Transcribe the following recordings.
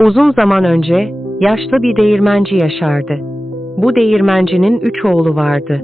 Uzun zaman önce yaşlı bir değirmenci yaşardı. Bu değirmencinin üç oğlu vardı.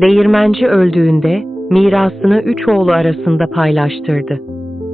Değirmenci öldüğünde mirasını üç oğlu arasında paylaştırdı.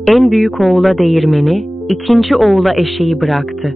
En büyük oğula değirmeni, ikinci oğula eşeği bıraktı.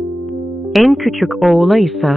En küçük oğula ise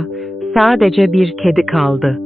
sadece bir kedi kaldı.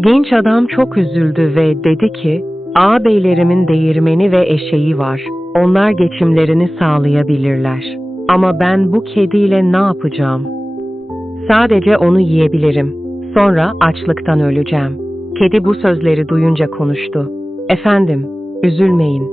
Genç adam çok üzüldü ve dedi ki, ağabeylerimin değirmeni ve eşeği var. Onlar geçimlerini sağlayabilirler. Ama ben bu kediyle ne yapacağım? Sadece onu yiyebilirim. Sonra açlıktan öleceğim. Kedi bu sözleri duyunca konuştu. Efendim, üzülmeyin.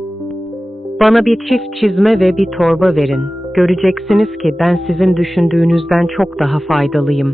Bana bir çift çizme ve bir torba verin. Göreceksiniz ki ben sizin düşündüğünüzden çok daha faydalıyım.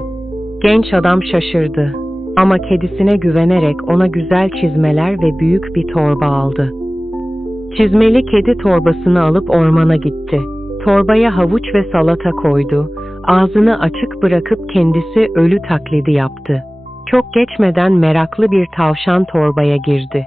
Genç adam şaşırdı ama kedisine güvenerek ona güzel çizmeler ve büyük bir torba aldı. Çizmeli kedi torbasını alıp ormana gitti. Torbaya havuç ve salata koydu. Ağzını açık bırakıp kendisi ölü taklidi yaptı. Çok geçmeden meraklı bir tavşan torbaya girdi.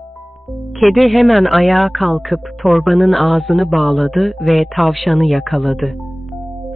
Kedi hemen ayağa kalkıp torbanın ağzını bağladı ve tavşanı yakaladı.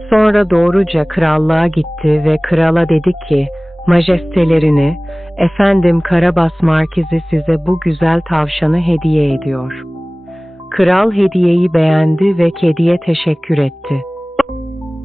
Sonra doğruca krallığa gitti ve krala dedi ki, Majestelerini, efendim Karabas Markizi size bu güzel tavşanı hediye ediyor. Kral hediyeyi beğendi ve kediye teşekkür etti.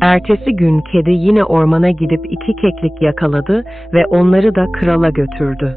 Ertesi gün kedi yine ormana gidip iki keklik yakaladı ve onları da krala götürdü.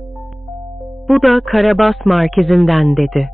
Bu da Karabas Markizinden dedi.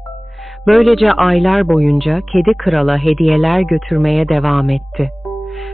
Böylece aylar boyunca kedi krala hediyeler götürmeye devam etti.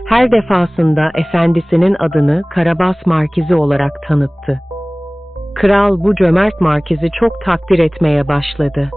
Her defasında efendisinin adını Karabas Markizi olarak tanıttı. Kral bu cömert markizi çok takdir etmeye başladı.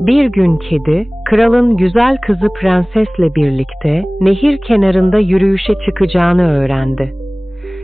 Bir gün kedi, kralın güzel kızı prensesle birlikte nehir kenarında yürüyüşe çıkacağını öğrendi.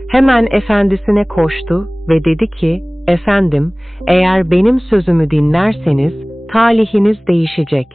Hemen efendisine koştu ve dedi ki, Efendim, eğer benim sözümü dinlerseniz talihiniz değişecek.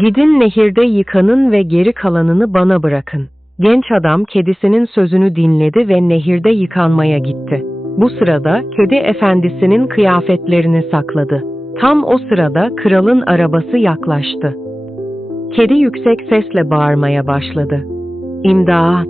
Gidin nehirde yıkanın ve geri kalanını bana bırakın. Genç adam kedisinin sözünü dinledi ve nehirde yıkanmaya gitti. Bu sırada kedi efendisinin kıyafetlerini sakladı. Tam o sırada kralın arabası yaklaştı. Kedi yüksek sesle bağırmaya başladı. İmdat!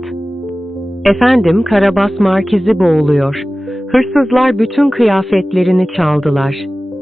Efendim Karabas Markizi boğuluyor. Hırsızlar bütün kıyafetlerini çaldılar.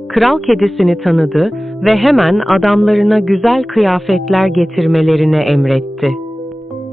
Kral kedisini tanıdı ve hemen adamlarına güzel kıyafetler getirmelerine emretti.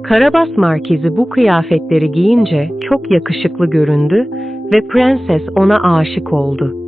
Karabas Markizi bu kıyafetleri giyince çok yakışıklı göründü ve prenses ona aşık oldu.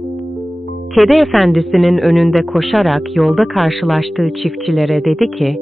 Kedi efendisinin önünde koşarak yolda karşılaştığı çiftçilere dedi ki,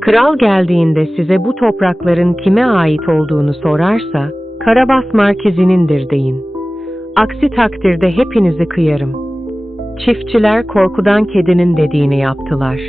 Kral geldiğinde size bu toprakların kime ait olduğunu sorarsa, Karabas Markizi'nindir deyin. Aksi takdirde hepinizi kıyarım. Çiftçiler korkudan kedinin dediğini yaptılar.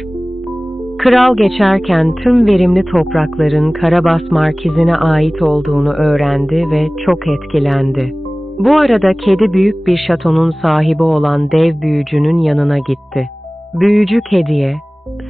Kral geçerken tüm verimli toprakların Karabas Markizi'ne ait olduğunu öğrendi ve çok etkilendi. Bu arada kedi büyük bir şatonun sahibi olan dev büyücünün yanına gitti. Büyücü kediye,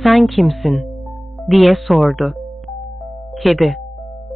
"Sen kimsin?" diye sordu. Kedi,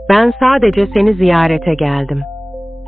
"Ben sadece seni ziyarete geldim.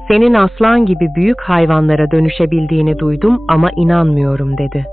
Senin aslan gibi büyük hayvanlara dönüşebildiğini duydum ama inanmıyorum." dedi.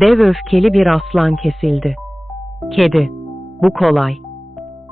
Dev öfkeli bir aslan kesildi. Kedi, "Bu kolay.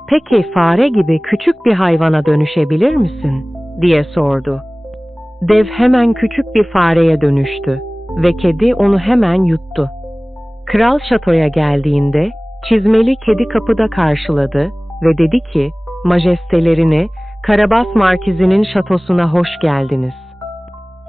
Peki fare gibi küçük bir hayvana dönüşebilir misin?" diye sordu. Dev hemen küçük bir fareye dönüştü ve kedi onu hemen yuttu. Kral şatoya geldiğinde çizmeli kedi kapıda karşıladı ve dedi ki, majestelerini Karabas Markizi'nin şatosuna hoş geldiniz.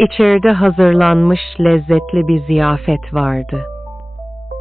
İçeride hazırlanmış lezzetli bir ziyafet vardı.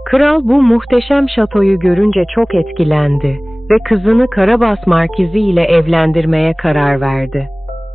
Kral bu muhteşem şatoyu görünce çok etkilendi ve kızını Karabas Markizi ile evlendirmeye karar verdi.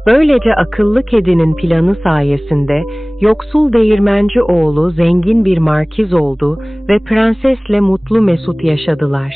Böylece akıllı kedinin planı sayesinde yoksul değirmenci oğlu zengin bir markiz oldu ve prensesle mutlu mesut yaşadılar.